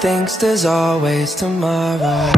thinks there's always tomorrow.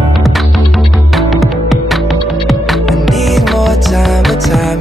I need more time, but time